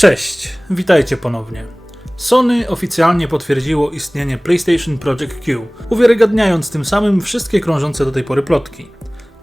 Cześć, witajcie ponownie. Sony oficjalnie potwierdziło istnienie PlayStation Project Q, uwiarygadniając tym samym wszystkie krążące do tej pory plotki.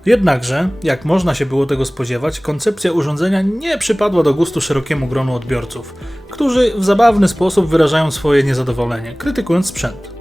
Jednakże, jak można się było tego spodziewać, koncepcja urządzenia nie przypadła do gustu szerokiemu gronu odbiorców, którzy w zabawny sposób wyrażają swoje niezadowolenie, krytykując sprzęt.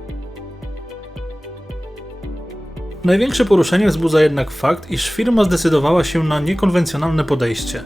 Największe poruszenie wzbudza jednak fakt, iż firma zdecydowała się na niekonwencjonalne podejście.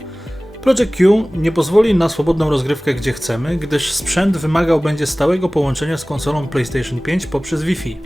Project Q nie pozwoli na swobodną rozgrywkę gdzie chcemy, gdyż sprzęt wymagał będzie stałego połączenia z konsolą PlayStation 5 poprzez Wi-Fi.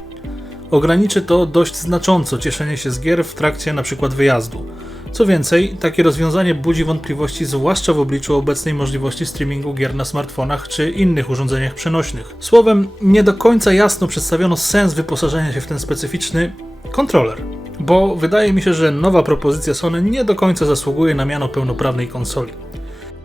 Ograniczy to dość znacząco cieszenie się z gier w trakcie np. wyjazdu. Co więcej, takie rozwiązanie budzi wątpliwości zwłaszcza w obliczu obecnej możliwości streamingu gier na smartfonach czy innych urządzeniach przenośnych. Słowem, nie do końca jasno przedstawiono sens wyposażenia się w ten specyficzny kontroler. Bo wydaje mi się, że nowa propozycja Sony nie do końca zasługuje na miano pełnoprawnej konsoli.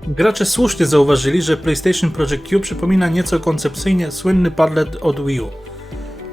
Gracze słusznie zauważyli, że PlayStation Project Q przypomina nieco koncepcyjnie słynny padlet od Wii U,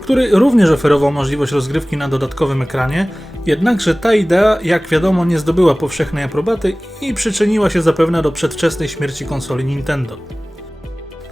który również oferował możliwość rozgrywki na dodatkowym ekranie, jednakże ta idea, jak wiadomo, nie zdobyła powszechnej aprobaty i przyczyniła się zapewne do przedwczesnej śmierci konsoli Nintendo.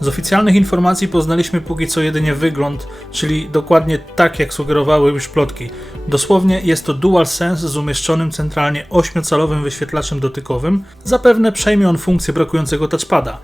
Z oficjalnych informacji poznaliśmy póki co jedynie wygląd, czyli dokładnie tak jak sugerowały już plotki. Dosłownie jest to DualSense z umieszczonym centralnie 8-calowym wyświetlaczem dotykowym, zapewne przejmie on funkcję brakującego touchpada.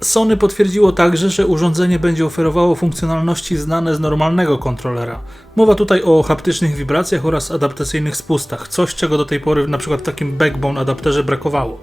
Sony potwierdziło także, że urządzenie będzie oferowało funkcjonalności znane z normalnego kontrolera. Mowa tutaj o haptycznych wibracjach oraz adaptacyjnych spustach, coś czego do tej pory np. w takim backbone adapterze brakowało.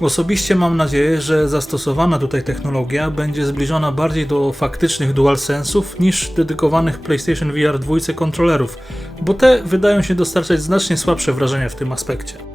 Osobiście mam nadzieję, że zastosowana tutaj technologia będzie zbliżona bardziej do faktycznych DualSense'ów niż dedykowanych PlayStation VR 2 kontrolerów, bo te wydają się dostarczać znacznie słabsze wrażenia w tym aspekcie.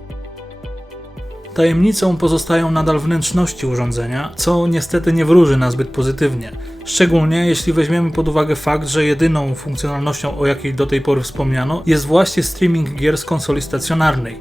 Tajemnicą pozostają nadal wnętrzności urządzenia, co niestety nie wróży na zbyt pozytywnie. Szczególnie jeśli weźmiemy pod uwagę fakt, że jedyną funkcjonalnością, o jakiej do tej pory wspomniano, jest właśnie streaming gier z konsoli stacjonarnej.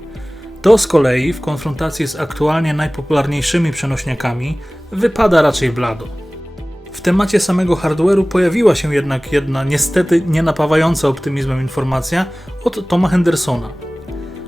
To z kolei w konfrontacji z aktualnie najpopularniejszymi przenośniakami wypada raczej blado. W temacie samego hardware'u pojawiła się jednak jedna niestety nie napawająca optymizmem informacja od Toma Hendersona.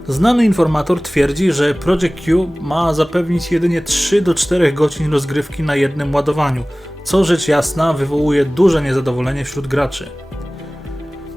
Znany informator twierdzi, że Project Q ma zapewnić jedynie 3 do 4 godzin rozgrywki na jednym ładowaniu, co rzecz jasna wywołuje duże niezadowolenie wśród graczy.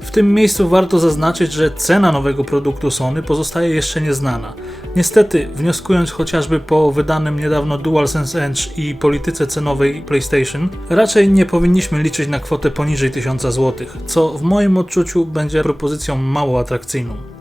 W tym miejscu warto zaznaczyć, że cena nowego produktu Sony pozostaje jeszcze nieznana. Niestety, wnioskując chociażby po wydanym niedawno DualSense Edge i polityce cenowej PlayStation, raczej nie powinniśmy liczyć na kwotę poniżej 1000 zł, co w moim odczuciu będzie propozycją mało atrakcyjną.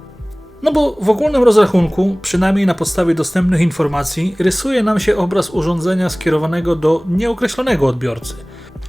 No bo w ogólnym rozrachunku, przynajmniej na podstawie dostępnych informacji, rysuje nam się obraz urządzenia skierowanego do nieokreślonego odbiorcy.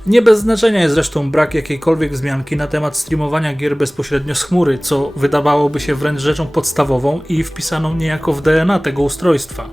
Nie bez znaczenia jest zresztą brak jakiejkolwiek wzmianki na temat streamowania gier bezpośrednio z chmury, co wydawałoby się wręcz rzeczą podstawową i wpisaną niejako w DNA tego ustrojstwa.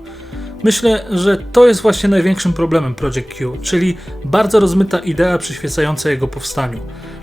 Myślę, że to jest właśnie największym problemem Project Q, czyli bardzo rozmyta idea przyświecająca jego powstaniu.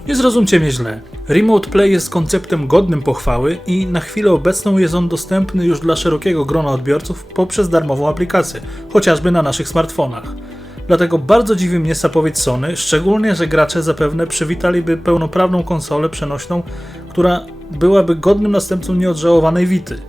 Nie zrozumcie mnie źle. Remote Play jest konceptem godnym pochwały i na chwilę obecną jest on dostępny już dla szerokiego grona odbiorców poprzez darmową aplikację, chociażby na naszych smartfonach. Dlatego bardzo dziwi mnie zapowiedź Sony, szczególnie, że gracze zapewne przywitaliby pełnoprawną konsolę przenośną, która byłaby godnym następcą nieodżałowanej Wity.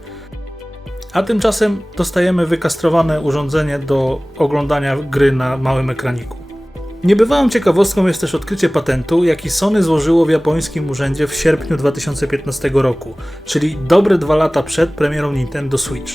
A tymczasem dostajemy wykastrowane urządzenie do oglądania gry na małym ekraniku. Niebywałą ciekawostką jest też odkrycie patentu, jaki Sony złożyło w japońskim urzędzie w sierpniu 2015 roku, czyli dobre dwa lata przed premierą Nintendo Switch.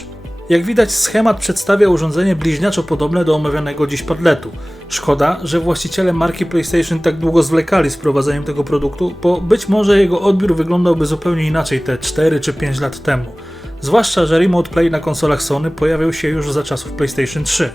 Jak widać, schemat przedstawia urządzenie bliźniaczo podobne do omawianego dziś padletu. Szkoda, że właściciele marki PlayStation tak długo zwlekali z prowadzeniem tego produktu, bo być może jego odbiór wyglądałby zupełnie inaczej te 4 czy 5 lat temu. Zwłaszcza, że Remote Play na konsolach Sony pojawił się już za czasów PlayStation 3.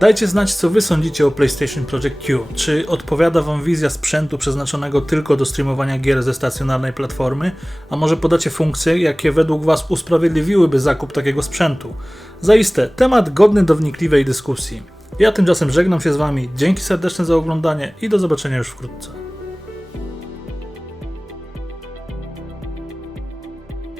Dajcie znać, co wy sądzicie o PlayStation Project Q. Czy odpowiada wam wizja sprzętu przeznaczonego tylko do streamowania gier ze stacjonarnej platformy, a może podacie funkcje, jakie według was usprawiedliwiłyby zakup takiego sprzętu? Zaiste, temat godny do wnikliwej dyskusji. Ja tymczasem żegnam się z wami, dzięki serdeczne za oglądanie i do zobaczenia już wkrótce.